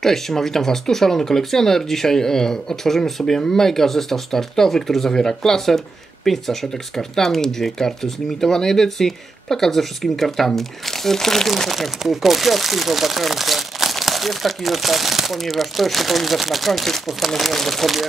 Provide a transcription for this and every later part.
Cześć, ma witam Was tu, Szalony Kolekcjoner. Dzisiaj e, otworzymy sobie mega zestaw startowy, który zawiera klaser, 5 saszetek z kartami, dwie karty z limitowanej edycji, plakat ze wszystkimi kartami. E, Przechodzimy w koło kiosku i zobaczyłem, że jest taki zestaw, ponieważ to już się powoli zaczyna kończyć, postanowiłem go sobie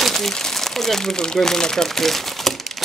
kupić, chociażby ze względu na karty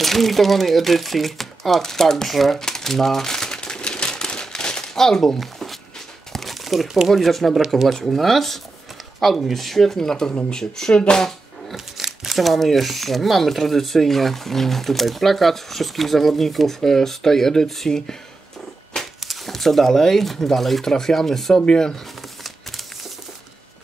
z limitowanej edycji, a także na album których powoli zaczyna brakować u nas. Album jest świetny, na pewno mi się przyda. Co mamy jeszcze? Mamy tradycyjnie mm, tutaj plakat wszystkich zawodników e, z tej edycji. Co dalej? Dalej trafiamy sobie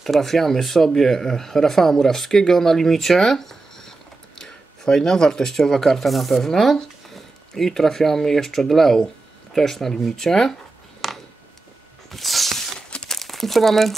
trafiamy sobie e, Rafała Murawskiego na limicie. Fajna, wartościowa karta na pewno. I trafiamy jeszcze Dleu, też na limicie. I co mamy?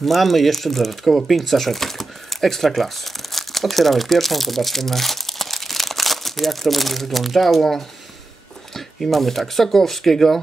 Mamy jeszcze dodatkowo 5 saszetek. Ekstra klas. Otwieramy pierwszą, zobaczymy jak to będzie wyglądało. I mamy tak, Sokołowskiego.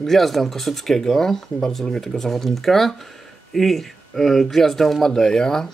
Gwiazdę Kosyckiego. Bardzo lubię tego zawodnika. I y, Gwiazdę Madeja.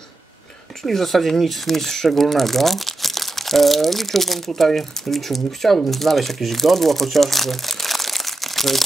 Czyli w zasadzie nic, nic szczególnego. E, liczyłbym tutaj, liczyłbym, chciałbym znaleźć jakieś godło chociażby,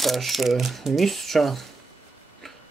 też e, mistrza,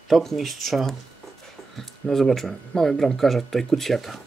top mistrza. No zobaczymy. Mamy bramkarza tutaj Kucjaka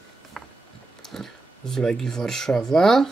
z Legii Warszawa.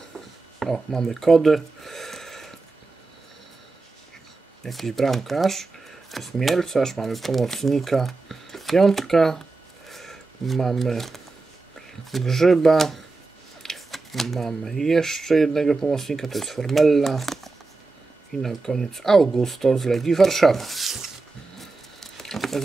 O, mamy kody. Jakiś bramkarz. To jest Mielcarz. Mamy pomocnika Piątka. Mamy Grzyba. Mamy jeszcze jednego pomocnika, to jest Formella. I na koniec Augusto z Legii Warszawa.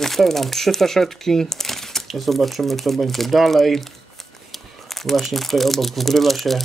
Zostały nam trzy saszetki. Zobaczymy co będzie dalej. Właśnie tutaj obok wgrywa się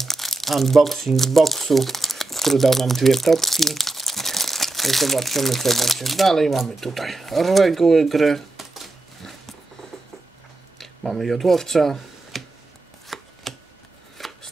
unboxing boxu, który dał nam dwie topki. Zobaczymy co będzie dalej. Mamy tutaj reguły gry. Mamy jodłowca.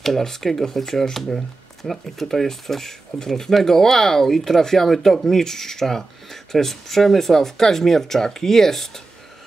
Stelarskiego chociażby. No i tutaj jest coś odwrotnego. Wow! I trafiamy top mistrza. To jest Przemysław Kaźmierczak. Jest!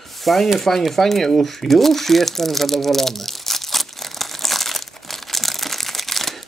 Fajnie, fajnie, fajnie. Już, już jestem zadowolony.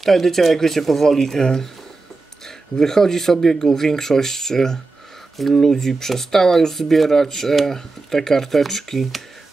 Ta edycja, jak wiecie, powoli y, wychodzi sobie. Go większość y, ludzi przestała już zbierać y, te karteczki.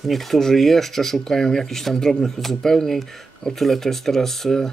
Niektórzy jeszcze szukają jakichś tam drobnych uzupełnień. O tyle to jest teraz e,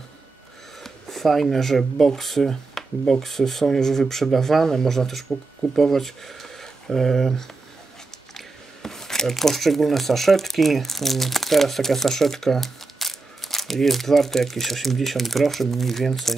fajne, że boksy, boksy są już wyprzedawane. Można też kupować e, e, poszczególne saszetki. Teraz taka saszetka jest warta jakieś 80 groszy mniej więcej.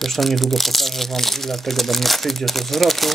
Zresztą niedługo pokażę Wam ile tego do mnie przyjdzie ze zwrotu.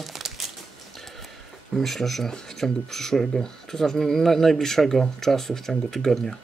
Myślę, że w ciągu przyszłego, to znaczy na, najbliższego czasu, w ciągu tygodnia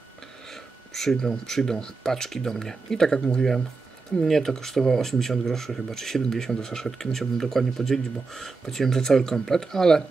przyjdą, przyjdą paczki do mnie. I tak jak mówiłem, mnie to kosztowało 80 groszy chyba, czy 70 do saszetki. Musiałbym dokładnie podzielić, bo płaciłem za cały komplet, ale,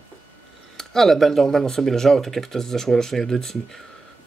ale będą, będą sobie leżały, tak jak te z zeszłorocznej edycji.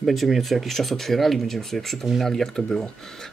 Będziemy je co jakiś czas otwierali, będziemy sobie przypominali, jak to było.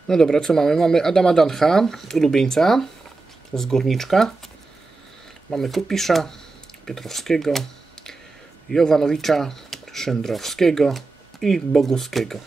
No dobra, co mamy? Mamy Adama Dancha, ulubieńca z Górniczka. Mamy Kupisza, Piotrowskiego, Jowanowicza, Szyndrowskiego i Boguskiego.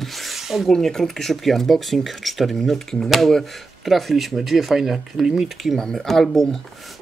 Ogólnie krótki, szybki unboxing, 4 minutki minęły. Trafiliśmy dwie fajne limitki, mamy album,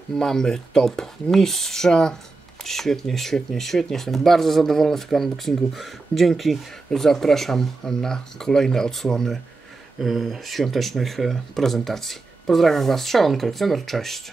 mamy top mistrza. Świetnie, świetnie, świetnie. Jestem bardzo zadowolony z tego unboxingu. Dzięki. Zapraszam na kolejne odsłony y, świątecznych y, prezentacji. Pozdrawiam Was, szalony kolekcjoner. Cześć.